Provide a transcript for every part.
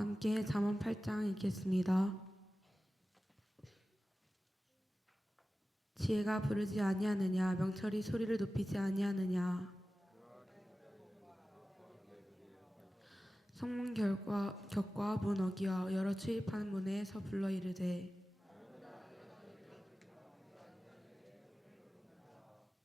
함께 잠언 8장 읽겠습니다. 지혜가 부르지 아니하느냐 명철이 소리를 높이지 아니하느냐. 성문 결과 격과 문 어기와 여러 출입하는 문에서 불러 이르되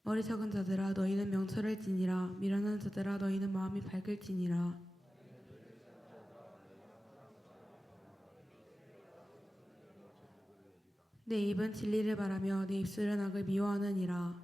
어리석은 자들아 너희는 명철을 지니라. 미련한 자들아 너희는 마음이 밝을지니라 내 입은 진리를 바라며 내 입술은 악을 미워하느니라.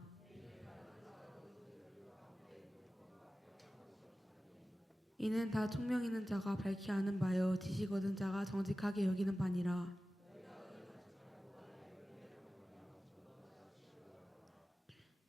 이는 다 총명 있는 자가 밝히 아는 바요. 지식 얻은 자가 정직하게 여기는 바니라.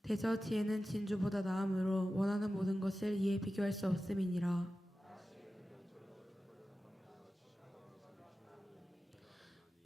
대저 지혜는 진주보다 나음으로 원하는 모든 것을 이에 비교할 수 없음이니라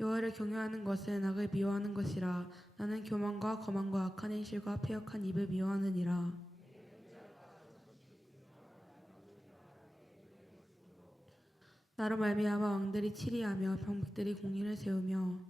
여호와를 경외하는 것은 악을 미워하는 것이라 나는 교만과 거만과 악한 행실과 패역한 입을 미워하느니라. 나로 말미암아 왕들이 치리하며 병백들이 공의를 세우며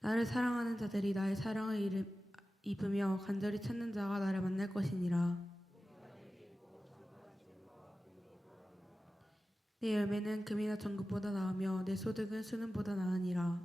나를 사랑하는 자들이 나의 사랑을 입으며 간절히 찾는 자가 나를 만날 것이니라 내 열매는 금이나 정금보다 나으며 내 소득은 수능보다 나으니라.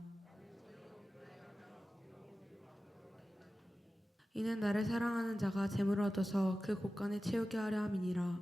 이는 나를 사랑하는 자가 재물을 얻어서 그 곳간에 채우게 하려 함이니라.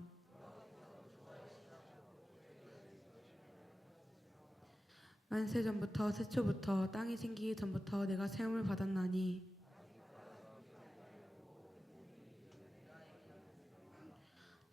만세 전부터 세초부터 땅이 생기기 전부터 내가 세움을 받았나니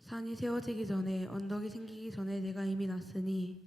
산이 세워지기 전에 언덕이 생기기 전에 내가 이미 났으니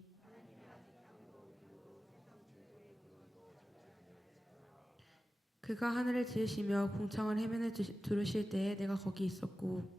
그가 하늘을 지으시며 궁창을 해면에 두르실 때에 내가 거기 있었고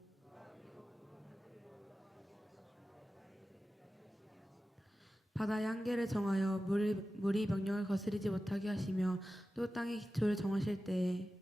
바다의 한계를 정하여 물이, 물이 명령을 거스르지 못하게 하시며 또 땅의 기초를 정하실 때에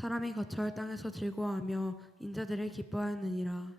사람이 거처할 땅에서 즐거워하며 인자들을 기뻐하였느니라.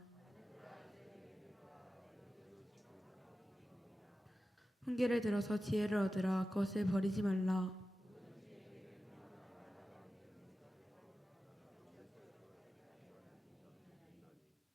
훈계를 들어서 지혜를 얻으라. 그것을 버리지 말라.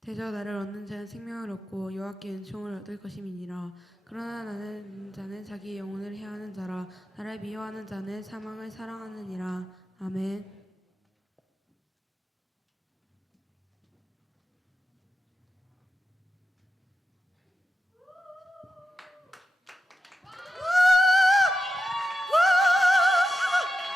대저 나를 얻는 자는 생명을 얻고 여호와께 은총을 얻을 것임이니라. 그러나 나는 자는 자기 영혼을 해하는 자라. 나를 미워하는 자는 사망을 사랑하느니라. 아멘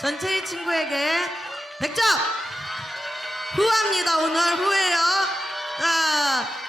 전체의 친구에게 100점! 후합니다 오늘 후예요.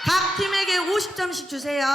자각 팀에게 50점씩 주세요.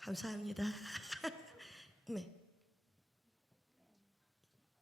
감사합니다. 네.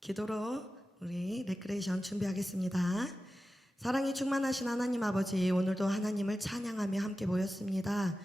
기도로 우리 레크레이션 준비하겠습니다. 사랑이 충만하신 하나님 아버지 오늘도 하나님을 찬양하며 함께 모였습니다.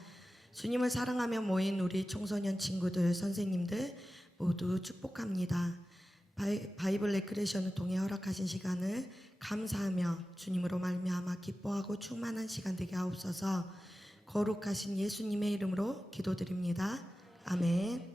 주님을 사랑하며 모인 우리 청소년 친구들, 선생님들 모두 축복합니다. 바이, 바이 블 레크레이션을 통해 허락하신 시간을 감사하며 주님으로 말미암아 기뻐하고 충만한 시간 되게 하옵소서. 거룩하신 예수님의 이름으로 기도드립니다. 아멘.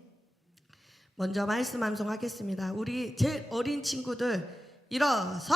먼저 말씀 암송하겠습니다. 우리 제일 어린 친구들 일어서.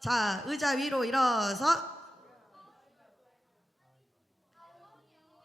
자, 의자 위로 일어서.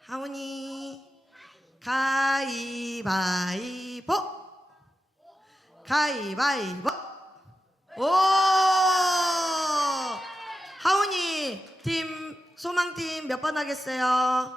하은이 가위바위보 가위바위보. 오! 하은이 팀 소망팀 몇 번 하겠어요?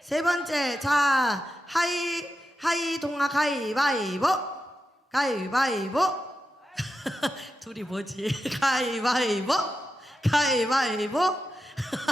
세 번째. 자 하이 하이 동아 가위바위보. 가위바위보. 둘이 뭐지? 가위바위보. 가위바위보.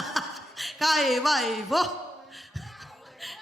가위바위보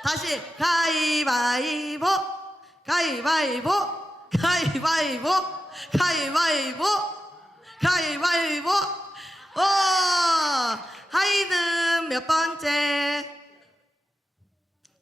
다시 가위바위보 가위바위보 가위바위보 가위바위보 가위바위보 몇 번째?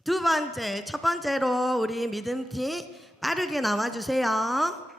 두 번째. 첫 번째로 우리 믿음팀 빠르게 나와주세요.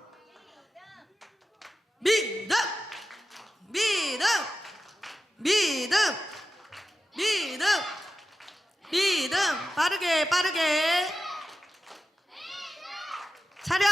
믿음! 믿음! 믿음! 믿음! 믿음! 빠르게, 빠르게! 차렷!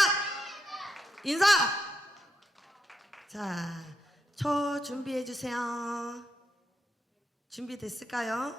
인사! 자, 초 준비해 주세요. 준비됐을까요?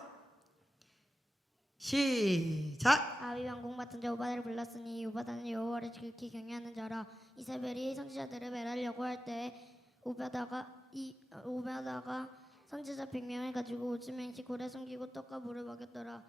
시작! 왕국 맡은 자 오바다를 불렀으니 오바다는 여호와를 지극히 경외하는 자라 이세벨이 선지자들을 멸하려고 할 때 오바다가 이 오바다가 선지자 100명을 가지고 오즈명씩 고래 숨기고 떡과 물을 먹였더라.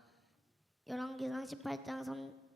열왕기상 18장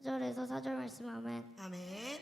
3절에서 4절 말씀 아멘. 아멘.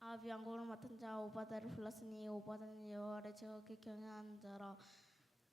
아비 왕국을 맡은 자 오바다를 불렀으니 오바다는 여호와를 지극히 경외하는 자라.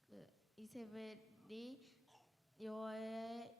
그 이세벨이 여호와의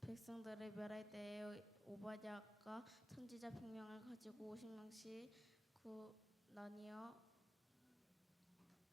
백성들을 멸할 때에 오바댜가 선지자 100명을 가지고 50명씩 구 나뉘어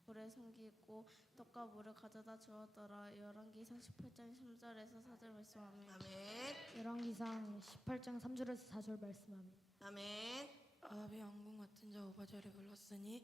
불에 숨기고 떡과 물을 가져다 주었더라 열왕기상 18장 3절에서 4절 말씀하며 아멘. 열왕기상 18장 3절에서 4절 말씀합니다. 아멘. 아비 왕국 맡은 자 오바자를 불렀으니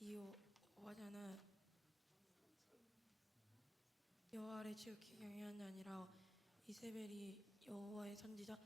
이 오- 오바자는 여호와를 지극히 경외한 자니라 이세벨이 여호와의 선지자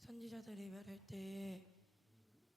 선지자들을 멸할 때에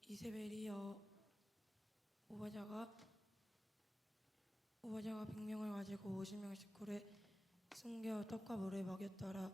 이세벨이 여 오바자가 오바자가 백명을 가지고 50명씩 굴에 숨겨 떡과 물을 먹였더라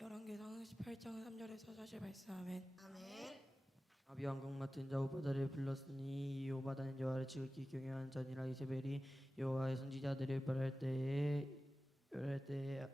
열왕기상 18장 3절에서 4절 말씀하면 아멘. 아비 왕국 맡은 자 오바다를 불렀으니 이 오바다는 여호와를 지극히 경외하는 자니라 이세벨이 여호와의 선지자들을 멸할 때에 멸할 때에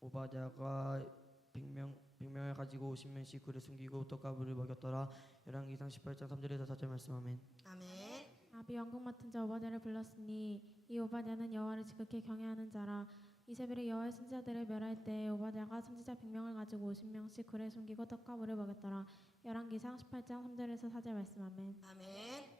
오바다가 백명 백명을 가지고 50명씩 그를 숨기고 떡과 물을 먹였더라 열왕기상 18장 3절에서 4절 말씀하면 아멘. 아비 왕국 맡은 자 오바댜를 불렀으니 이 오바댜는 여호와를 지극히 경외하는 자라. 이세벨이 여호와의 선지자들을 멸할 때 오바댜가 선지자 100명을 가지고 50명씩 굴에 숨기고 떡과 물을 먹였더라. 열왕기상 18장 3절에서 4절 말씀하면 아멘.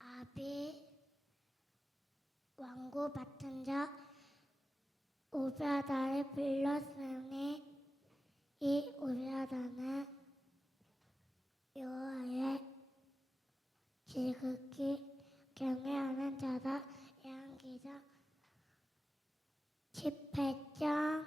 아비 왕국 맡은 자 오바다를 불렀으니 이 오바다는 여호와의 지극히 경외하는 자다. 양기상 18장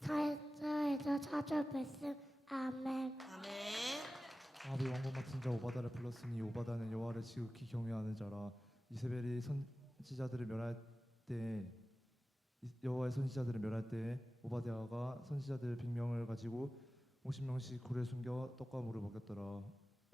4절에서 4절 말씀. 아멘. 아멘. 아비 왕국 맡은 자 오바다를 불렀으니 오바다는 여호와를 지극히 경외하는 자라. 이세벨이 선지자들을 멸할 때 이- 여호와의 선지자들을 멸할 때 오바댜가 선지자들 100명을 가지고 50명씩 굴에 숨겨 떡과 물을 먹였더라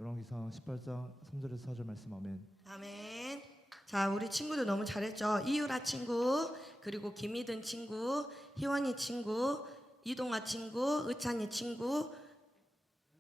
열왕기상 18장 3절에서 4절 말씀 아멘 아멘. 자, 우리 친구들 너무 잘했죠? 이유라 친구, 그리고 김희든 친구, 희원이 친구, 이동아 친구, 의찬이 친구.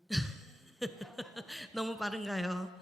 너무 빠른가요?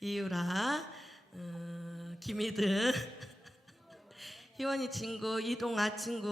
이유라, 어, 김희든, 희원이 친구, 이동아 친구,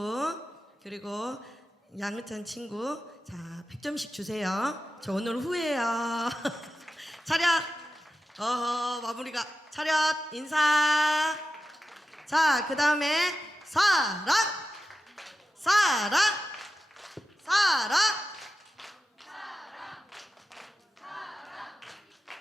그리고 양의찬 친구. 자, 100점씩 주세요. 저 오늘 후회해요. 차렷! 어허, 마무리가 차렷 인사. 자, 그 다음에 사랑, 사랑, 사랑.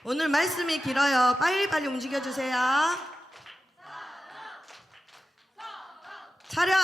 오늘 말씀이 길어요. 빨리빨리 움직여 주세요. 차렷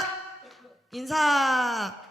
인사.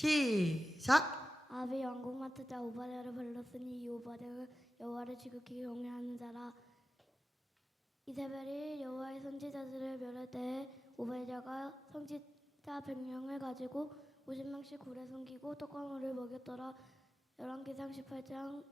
시작. 아비 왕국 맡은 자 오바댜를 불렀으니 이 오바댜는 여호와를 지극히 경외하는 자라 이세벨이 여호와의 선지자들을 멸할 때 오바댜가 선지자 100명을 가지고 50명씩 굴에 숨기고 떡과물을 먹였더라 열왕기상 18장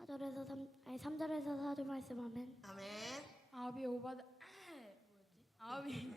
4절에서 3 아니 3절에서 4절 말씀하면 아멘. 아비 오바다 뭐였지? 아비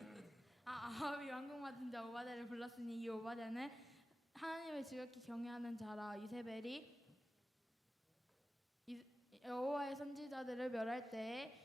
아 아비 왕국 맡은 자 오바다를 불렀으니 이 오바다는 하나님을 지극히 경외하는 자라 이세벨이 이- 여호와의 선지자들을 멸할 때에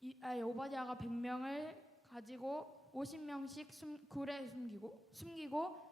이, 오바댜가 100명을 가지고 50명씩 숨, 굴에 숨기고 숨기고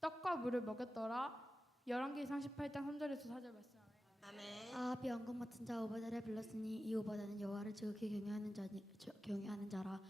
떡과 물을 먹였더라. 열왕기상 18장 3절에서 4절 말씀하네. 아멘. 아합이 왕궁 맡은 자 오바다를 불렀으니 이 오바다는 여호와를 지극히 경외하는 자니 저- 경외하는 자라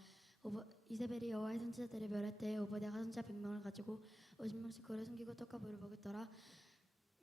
오바, 이세벨이 여호와의 선지자들을 멸할 때 오바다가 선지자 100명을 가지고 50명씩 그를 숨기고 떡과 물을 먹였더라.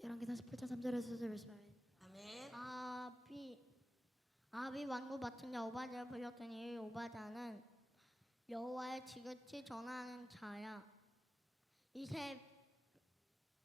열왕기상 18장 3절에서 4절 말씀 아멘 아멘. 아합이 아합이 왕궁 맡은 불렀더니 이 오바다는 여호와의 지극히 전하는 자야. 이세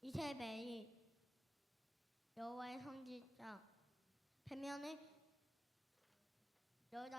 이세벨이 여호와의 선지자. 배면에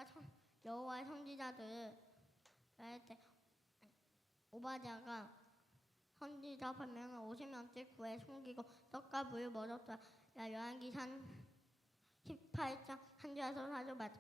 선 여호와의 선지자들을 할때 오바자가 선지자 배면을 50명씩 구해 숨기고 떡과 물을 먹었다. 야 열왕기상 18장 한 절에서 사절 말씀.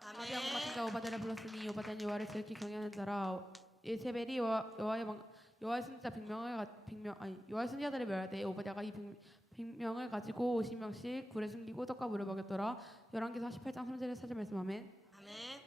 아비 왕국 맡은 아멘. 자 오바다를 불렀으니 이 오바다는 여호와를 지극히 경외하는 자라 예세벨이 여호와- 여호와의 왕 여호와의 선지자 100명을 가, 100명 아니 여호와의 선지자들을 멸할 때 오바다가 이 100, 명을 가지고 50명씩 굴에 숨기고 떡과 물을 먹였더라 열왕기상 18장 3절에 4절 말씀 아멘 아멘.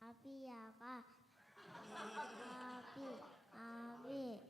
아비야가 아비 아비.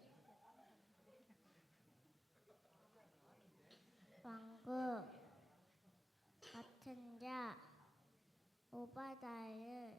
왕국 같은 자 오바다를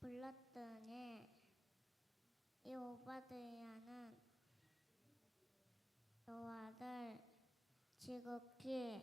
불렀더니 이 오바다야는 여호와를 지극히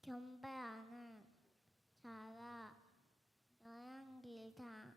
경배하는 자라 여행기상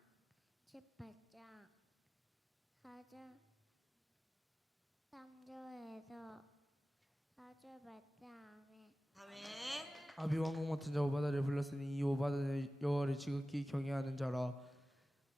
18장 4절 3절에서 4절 말씀에 아멘. 아비 왕국 맡은 자 오바다를 불렀으니 이 오바다는 여호와를 지극히 경외하는 자라.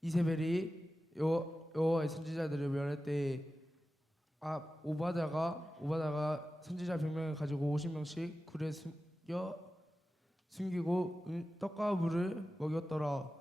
이세벨이 여 여호와의 선지자들을 멸할 때아 오바다가 오바다가 선지자 100명을 가지고 50명씩 굴에 숨겨 숨기고 은- 떡과 물을 먹였더라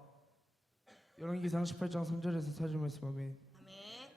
열왕기상 18장 3절에서 4절 말씀 아멘 아멘.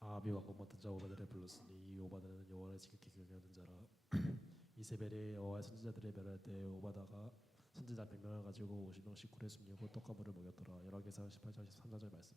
아비 왕국 맡은 자 오바다를 불렀으니 이 오바다는 여호와를 지극히 경외하는 자라 이세벨이 여호와의 선지자들을 멸할 때 오바다가 선지자 100명을 가지고 50명씩 굴에 숨기고 떡과 물을 먹였더라 열왕기상 18장 13절 말씀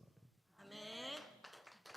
아멘 아멘.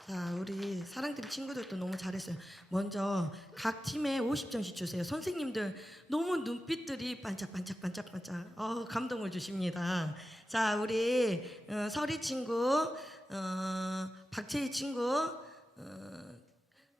자, 우리 사랑팀 친구들도 너무 잘했어요. 먼저 각 팀에 50점씩 주세요. 선생님들 너무 눈빛들이 반짝반짝 반짝반짝 어, 감동을 주십니다. 자, 우리 어, 설이 친구, 어, 박채희 친구, 어,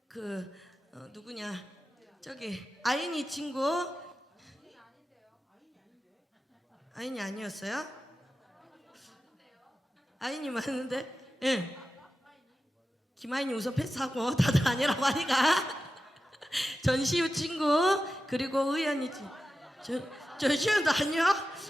그 어, 누구냐? 저기 아인이 친구. 아인이 아니었어요? 아인이 맞는데? 예. 김아인이 우선 패스하고 다들 아니라고 하니까. 전시우 친구 그리고 의연이 친- 저 전시우도 아니요?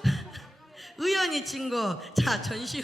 의연이 친구. 자 전시우.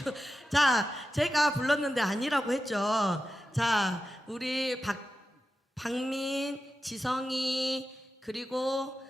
자 제가 불렀는데 아니라고 했죠. 자 우리 박 박민 지성이 그리고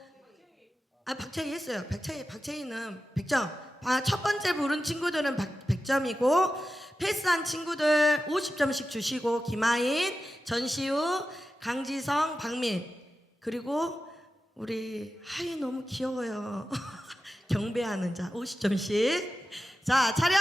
아 박채희 했어요. 박채희 박채희는 100점 아, 첫 번째 부른 친구들은 100점이고 패스한 친구들 50점씩 주시고 김아인, 전시우, 강지성, 박민 그리고 우리 하이 너무 귀여워요. 경배하는 자 50점씩. 자 차렷!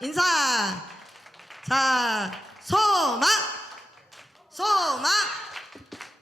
인사. 자 소망 소망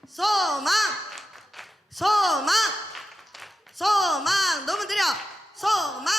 소망 소망 소망 너무 느려! 소망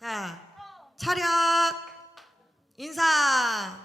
자, 차렷, 인사,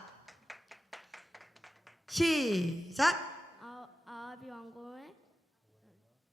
시작. 아, 아합이 왕궁을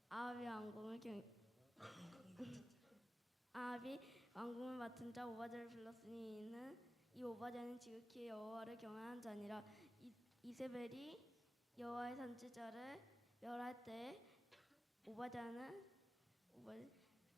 아합이 왕궁을 경 아합이 왕궁을 맡은 자 오바자를 불렀으니 이는 이 오바자는 지극히 여호와를 경외한 자니라. 이, 이세벨이 여호와의 선지자를 멸할 때 오바자는 오바,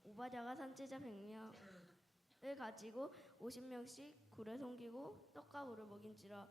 오바자가 선지자 100명을 가지고 50명씩 굴에 숨기고 떡과 물을 먹인지라.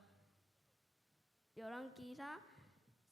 열왕기상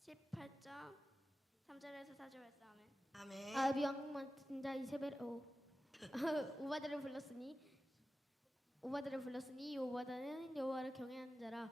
18장 3절에서 4절 말씀. 아멘. 아멘. 아비 왕국 맡은 자 이세벨. 오. 오바다를 불렀으니 오바다를 불렀으니 이 오바다는 여호와를 경외하는 자라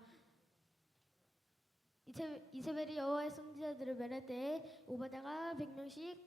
이세, 이세벨이 여호와의 선지자들을 멸할 때 오바다가 100명씩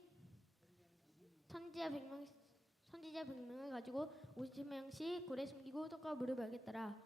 선지자 100명 선지자 100명을 가지고 50명씩 굴에 숨기고 떡과 물을 먹였더라.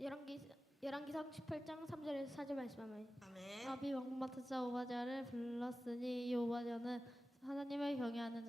열왕기 열왕기상 18장 3절에서 4절 말씀하면 아멘. 아비 왕궁 맡은 자 오바댜를 불렀으니 이 오바댜는 하나님을 경외하는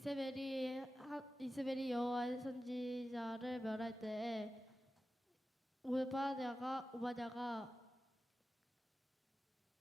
이세벨이 하, 이세벨이 여호와의 선지자를 멸할 때에 오바댜가 오바댜가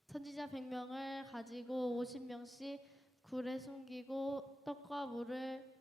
선지자 100명을 가지고 50명씩 굴에 숨기고 떡과 물을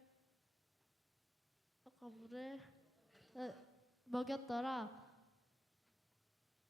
떡과 물을 어, 먹였더라.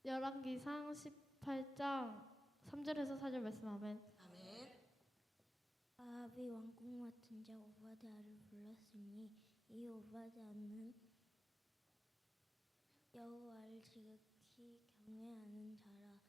열왕기상 18장 3절에서 4절 말씀 아멘. 아합이 왕궁 맡은 자 오바댜를 불렀으니 이 오바댜는 여호와를 지극히 경외하는 자라.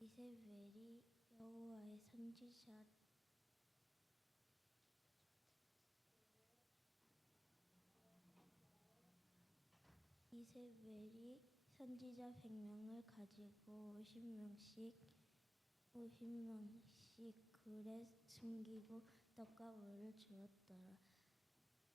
이세벨이 여호와의 선지자. 이세벨이 선지자 100명을 가지고 50명씩 50명씩 굴에 숨기고 떡과 물을 주었더라.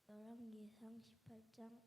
열왕기상 18장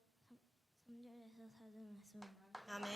3, 절에서 4절 말씀. 아멘.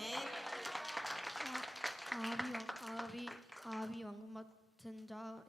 아합이 왕 아합이 아합이 왕궁 맡은 자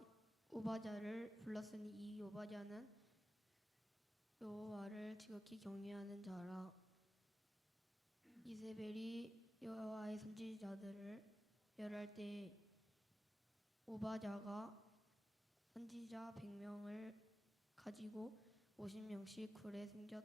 오바댜를 불렀으니 이 오바댜는 여호와를 지극히 경외하는 자라 이세벨이 여호와의 선지자들을 멸할 때 오바댜가 선지자 100명을 가지고 50명씩 굴에 숨겼,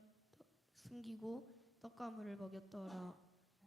숨기고 떡과 물을 먹였더라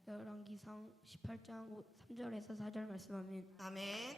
열왕기상 18장 3절에서 4절 말씀하면 아멘.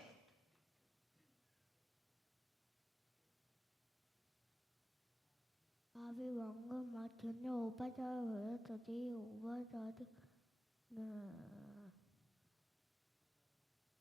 아비 왕은 맡은 오바자를 불렀더니 오바자는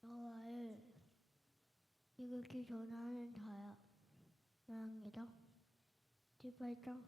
여호와를 지극히 전하는 자야. 열왕기상 18장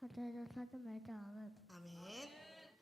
하자자 사자 말자 아멘. 아멘.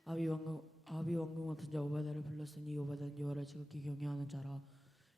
아비 왕궁 아비 왕궁 같은 자 오바다를 불렀으니 오바다는 여호와를 지극히 경외하는 자라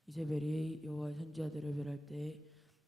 이세벨이 여호와의 선지자들을 멸할 때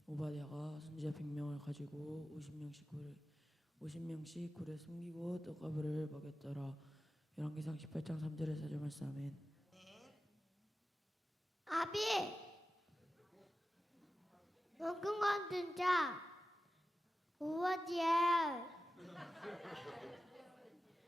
오바댜가 선지자 100명을 가지고 50명씩 굴에 50명씩 굴에 숨기고 물을 먹였더라 열왕기상 18장 3절에 4절 말씀 아멘 아비 왕궁 같은 자 오바지에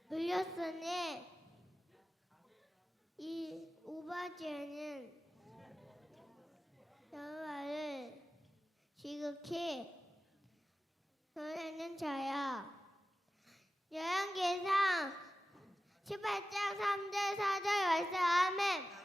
물렸으니 이 오바지에는 여호와를 지극히 전하는 자야. 열왕기상 18장 3절 4절 말씀. 아멘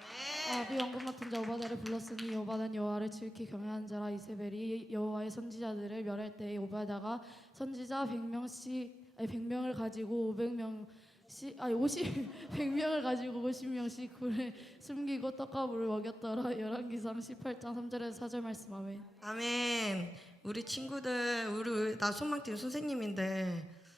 아비 왕궁 맡은 자 오바댜를 불렀으니 오바는 여호와를 지극히 경외하는 자라 이세벨이 여호와의 선지자들을 멸할 때 오바댜가 선지자 100명씩 아니 100명을 가지고 500명씩 아니 50 100명을 가지고 50명씩 굴에 숨기고 떡과 물을 먹였더라 열왕기상 18장 3절에서 4절 말씀 아멘. 아멘. 우리 친구들, 우리 나 손망팀 선생님인데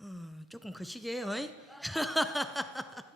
어, 조금 거시기해요. 이?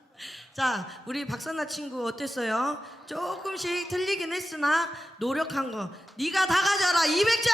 자, 우리 박선아 친구 어땠어요? 조금씩 틀리긴 했으나 노력한 거. 네가 다 가져라 200점.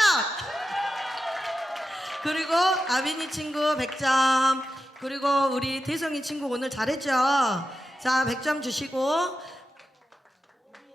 그리고 아빈이 친구 100점. 그리고 우리 대성이 친구 오늘 잘했죠? 자, 100점 주시고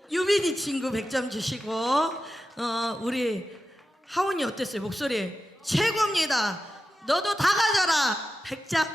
유빈이 친구 100점 주시고 어 우리 하원이 어땠어요 목소리 최고입니다 너도 다 가져라 100점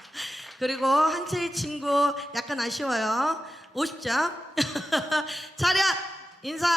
그리고 한채희 친구 약간 아쉬워요. 50점 차렷! 인사!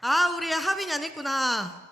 아 우리 하빈이 안 했구나.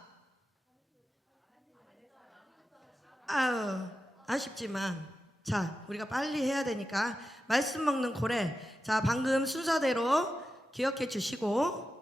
아유 아쉽지만. 자 우리가 빨리 해야 되니까 말씀 먹는 고래. 자 방금 순서대로 기억해 주시고.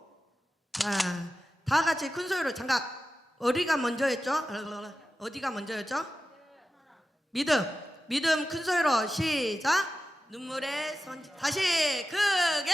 자 다 같이 큰 소리로 장각 어디가 먼저였죠 어디가 먼저였죠 믿음 믿음 큰 소리로 시작 눈물의 선지 다시 크게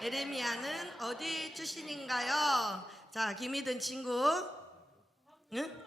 에레미야는 어디 출신인가요 자 김희든 친구 응?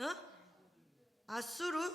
어? 아수르?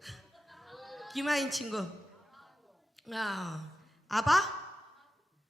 김하인 친구 아, 아바?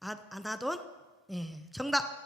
아, 아나돈? 예, 정답.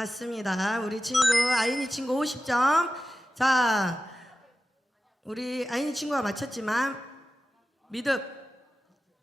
맞습니다. 우리 친구 아이니 친구 50점. 자, 우리 아이니 친구가 맞췄지만 미듭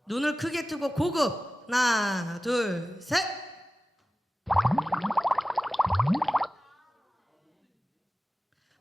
눈을 크게 뜨고 고급 하나 둘 셋.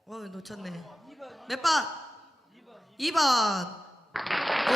어 놓쳤네. 몇 번? 2번. 오.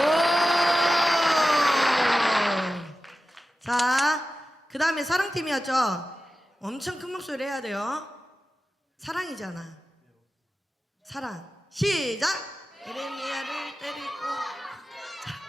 자, 그 다음에 사랑팀이었죠? 엄청 큰 목소리 해야 돼요. 사랑이잖아. 사랑. 시작! 에레미야를 때리고. 자.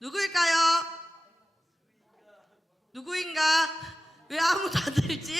누구일까요? 누구인가? 왜 아무도 안 들지?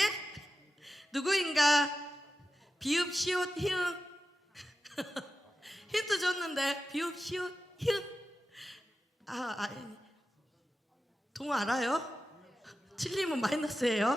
누구인가? 비읍, 시옷, 히읗. 힌트 줬는데 비읍, 시옷, 히읗. 아, 아, 동 알아요? 틀리면 마이너스예요.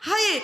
하이.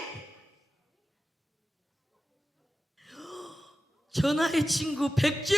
전화의 친구 백점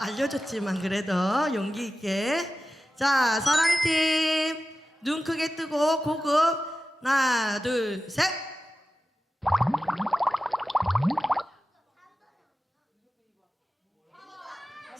알려줬지만 그래도 용기 있게 자 사랑팀 눈 크게 뜨고 고급 하나 둘 셋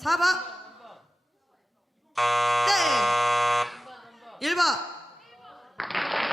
4번 땡 1번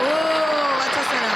오 맞췄어요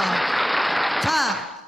자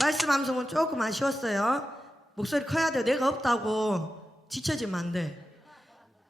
말씀 함성은 조금 아쉬웠어요. 목소리 커야 돼 내가 없다고. 지쳐지면 안 돼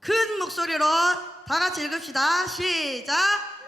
큰 목소리로 다 같이 읽읍시다. 시작.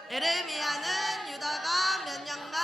에레미야는 유다가 몇 년간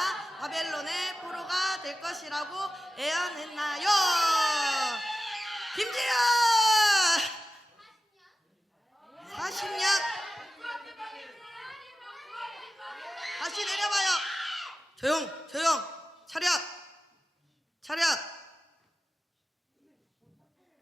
바벨론의 포로가 될 것이라고 예언했나요? 김지현 40년. 다시 내려봐요. 조용 조용. 차렷 차렷!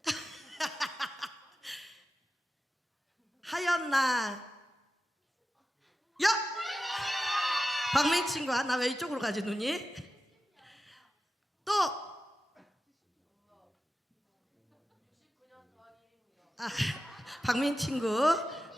하였나. 야! 박민 친구야 나 왜 이쪽으로 가지 눈이? 또! 아, 박민 친구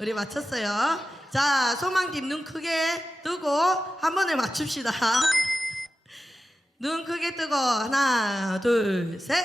우리 맞췄어요. 자 소망팀 눈 크게 뜨고 한 번에 맞춥시다. 눈 크게 뜨고 하나 둘 셋.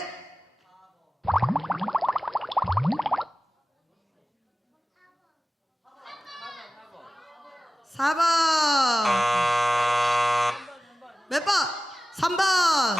사번 몇 번? 3번.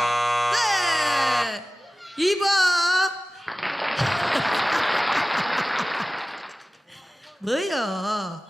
네. 2번. 뭐요?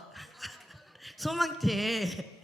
소망태